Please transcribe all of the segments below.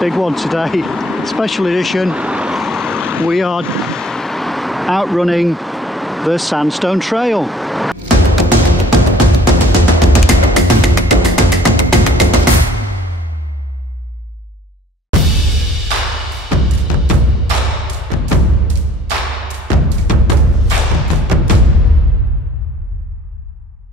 big one today. Special edition. We are outrunning the Sandstone Trail.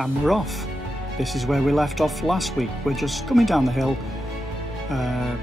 And we're off. This is where we left off last week. We're just coming down the hill uh,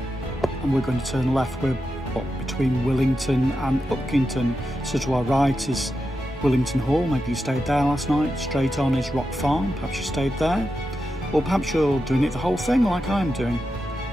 and we're going to turn left. We're what, between Willington and Utkinton. So to our right is Willington Hall. Maybe you stayed there last night. Straight on is Rock Farm. Perhaps you stayed there. Or perhaps you're doing it the whole thing like I'm doing.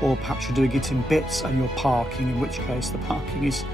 Or perhaps you're doing it in bits and you're parking, in which case the parking is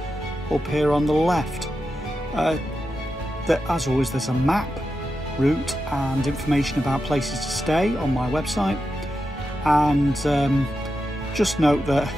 up here on the left. Uh, as always, there's a map route and information about places to stay on my website. And um, just note that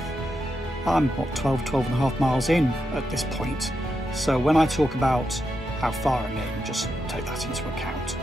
I'm what 12, 12 and a half miles in at this point. So when I talk about how far I'm in, just take that into account.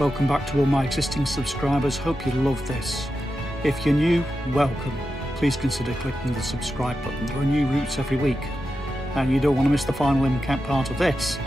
Welcome back to all my existing subscribers. Hope you love this. If you're new, welcome. Please consider clicking the subscribe button. There are new routes every week, and you don't want to miss the final in-camp part of this.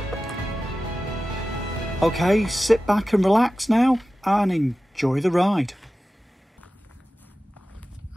Okay, sit back and relax now and enjoy the ride.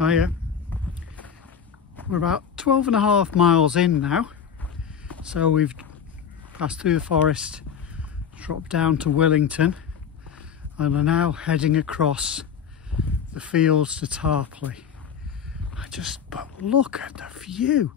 Oh yeah, we're about 12 and a half miles in now. So we've passed through the forest, dropped down to Willington and are now heading across the fields to Tarporley. I just, but look at the view.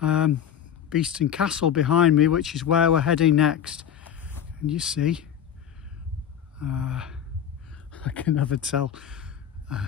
Um, Beeston Castle behind me, which is where we're heading next. And you see, uh, I can never tell. Uh,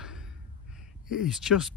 it is just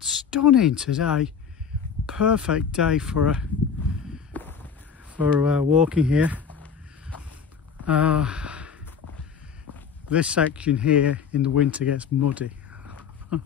stunning today. Perfect day for a for uh, walking here. Uh, this section here in the winter gets muddy, uh,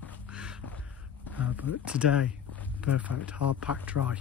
but today, perfect, hard packed dry.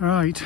All right.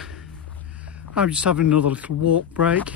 I'm just having another little walk break.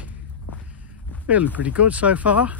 Feeling pretty good so far.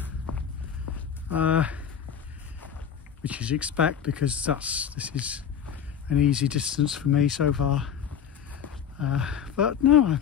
Uh, which is expect because that's this is an easy distance for me so far. Uh, but no, I'm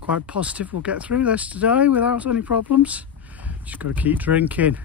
quite positive we'll get through this today without any problems. Just got to keep drinking.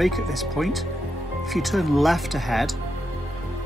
Break at this point, if you turn left ahead,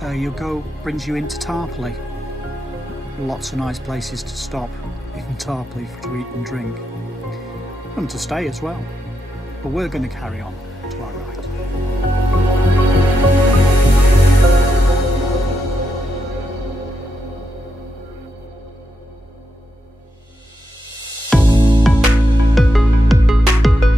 uh, you'll go brings you into Tarporley. Lots of nice places to stop in Tarporley to eat and drink, and to stay as well. But we're going to carry on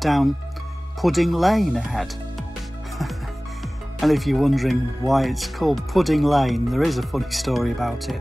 down Pudding Lane ahead. and if you're wondering why it's called Pudding Lane, there is a funny story about it.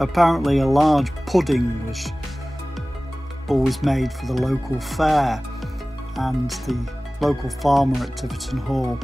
Apparently, a large pudding was always made for the local fair, and the local farmer at Tiverton Hall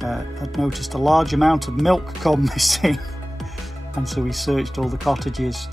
uh, had noticed a large amount of milk gone missing. and so he searched all the cottages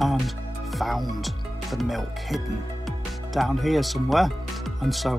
and found the milk hidden down here somewhere, and so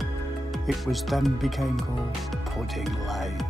it was then became called Pudding Lane.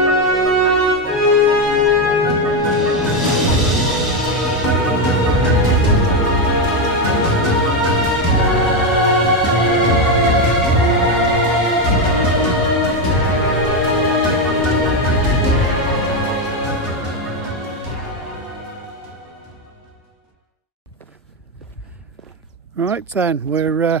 Then, we're uh,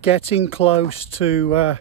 getting close to uh,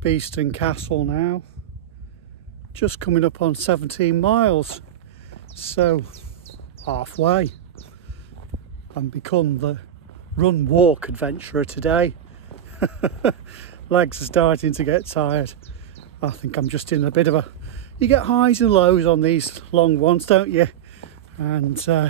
Beeston Castle now. Just coming up on 17 miles, so halfway, and become the run walk adventurer today. Legs are starting to get tired. I think I'm just in a bit of a. You get highs and lows on these long ones, don't you? And uh,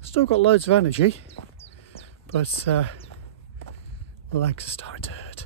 still got loads of energy but uh, the legs are starting to hurt.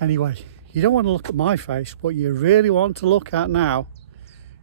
Anyway, you don't want to look at my face. What you really want to look at now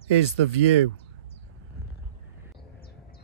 is the view.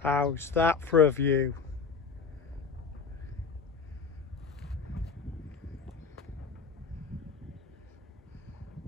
How's that for a view?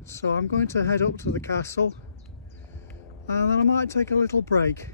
So I'm going to head up to the castle and then I might take a little break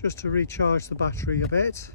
just to recharge the battery a bit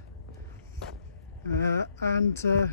uh, and uh,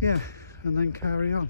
yeah and then carry on.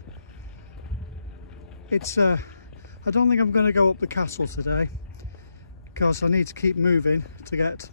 It's uh, I don't think I'm going to go up the castle today because I need to keep moving to get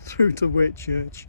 through to Whitchurch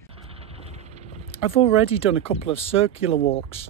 I've already done a couple of circular walks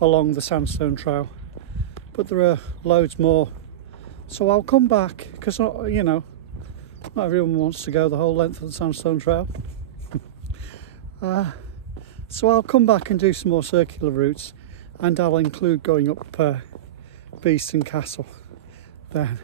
along the sandstone trail but there are loads more. So I'll come back because you know not everyone wants to go the whole length of the sandstone trail uh, so I'll come back and do some more circular routes and I'll include going up uh, Beeston Castle then.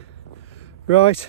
Right,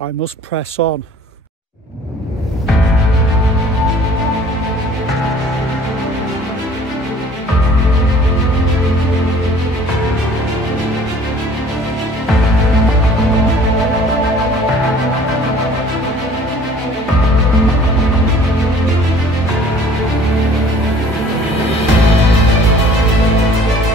I must press on.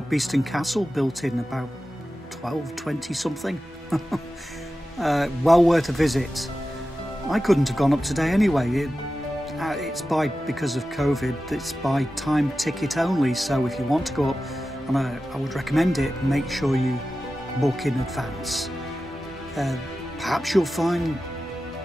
Got Beeston Castle built in about 1220 something. uh, well worth a visit. I couldn't have gone up today anyway. It, uh, it's by because of COVID. It's by time ticket only. So if you want to go up, and I, I would recommend it, make sure you book in advance. Uh, perhaps you'll find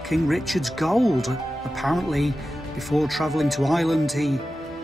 King Richard's gold. Apparently, before travelling to Ireland, he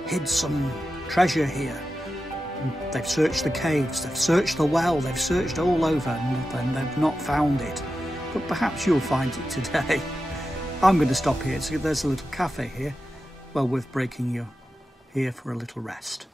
hid some treasure here. They've searched the caves, they've searched the well, they've searched all over and they've not found it. But perhaps you'll find it today. I'm going to stop here. So there's a little cafe here. Well worth breaking you here for a little rest.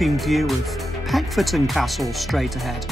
View of Peckforton Castle straight ahead.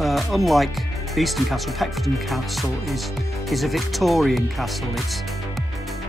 Uh, unlike Beeston Castle, Peckforton Castle is is a Victorian castle. It's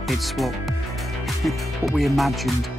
it's what what we imagined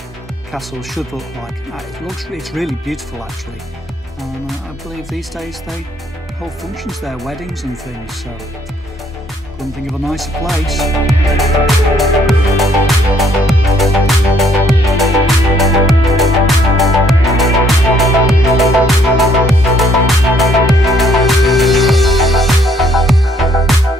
castles should look like. Uh, it looks it's really beautiful actually, uh, I believe these days they hold functions there, weddings and things. So couldn't think of a nicer place.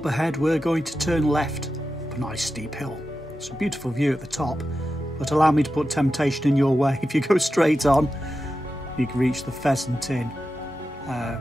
Up ahead we're going to turn left up a nice steep hill. It's a beautiful view at the top, but allow me to put temptation in your way. If you go straight on, you can reach the Pheasant Inn, uh,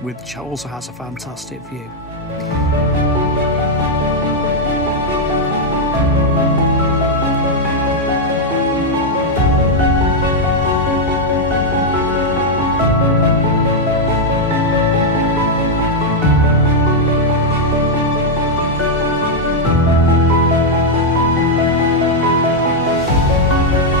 which also has a fantastic view.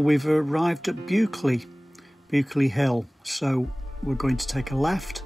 We've arrived at Bulkeley, Bulkeley Hill. So we're going to take a left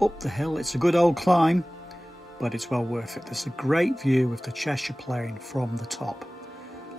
up the hill. It's a good old climb, but it's well worth it. There's a great view of the Cheshire Plain from the top.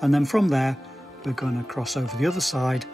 And then from there, we're going to cross over the other side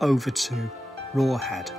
over to Raw Head.